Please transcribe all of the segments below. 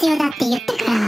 必要だって言ってから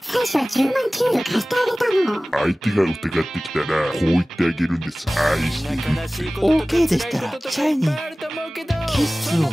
最初は10万キュール貸してあげたの。相手が疑ってきたらこう言ってあげるんです。愛してるって。OK でしたらシャイにキスを。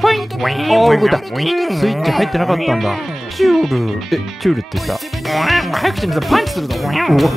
ポイントあー動いたスイッチ入ってなかったんだ。チュールえチュールって言った。早くしなさいパンチするぞうわ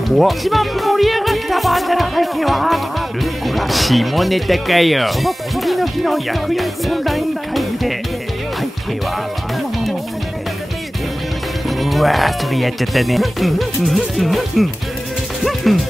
怖っ一番盛り上がったバーチャル背景はルッコラ。下ネタかよ。その次の日の役員オンライン会議で背景はうわーそれやっちゃったね。うんうんうんうんうんうん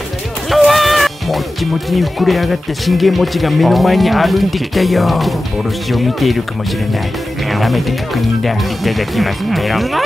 もっちもちに膨れ上がった信玄餅が目の前に歩いてきたよボルシを見ているかもしれない舐めて確認だいただきますメロンうわ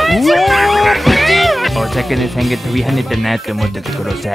お魚さんが飛び跳ねたなって思ったところさ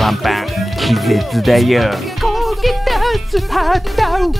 ワンパン気絶だよ焦げたスパータを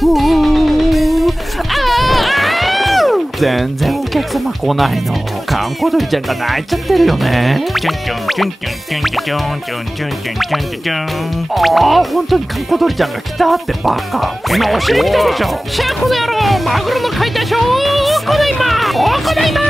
全然。お客様来ないの。観光鳥ちゃんが泣いちゃってるよね。ああ本当に観光鳥ちゃんが来たってバカお尻たでしょシャーこの野郎マグロの解体ショー行います行いま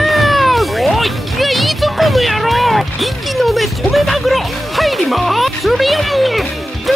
すおい気がいいぞこの野郎息の根、ね、止めマグロ入りますスリオツ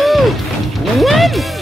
ーワン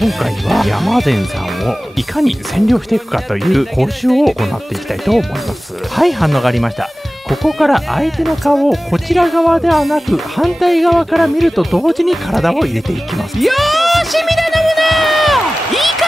今回は山善さんをいかに占領していくかという講習を行っていきたいと思います。はい反応がありました。ここから相手の顔をこちら側ではなく反対側から見ると同時に体を入れていきます。よーし皆の者いいか。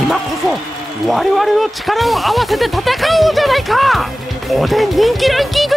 今こそ我々の力を合わせて戦おうじゃないか。おでん人気ランキング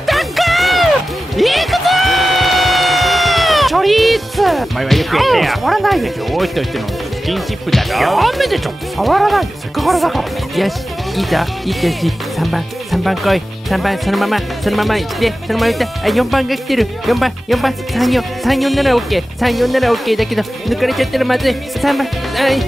お前はよくやったよ触らないで上司としてのスキンシップだろやめてちょっと。触らないでセクハラだからね。よしいいぞ。いい調子3番3番来い。3番そのまま。そのまま来て。そのまま行ったあ4番が来てる。4番4番。3434なら OK34 なら OK だけど抜かれちゃったらまずい。3番。あ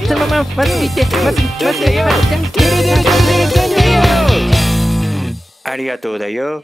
そのまままっすぐ行って。まっすぐまっすぐまっすぐありがとうだよ